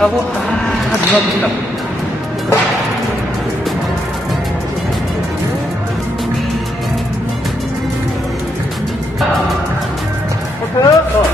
감사합니다. 야,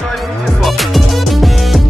저희 됐어.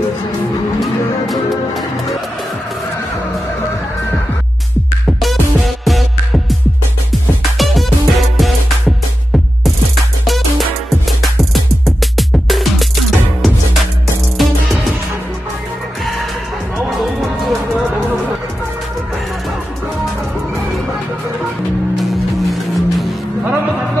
바람만 갖고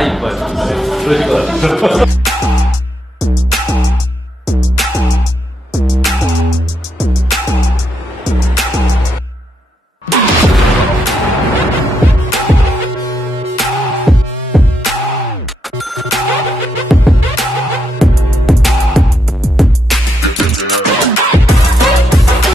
이뻐요. 그러실 것 같아요.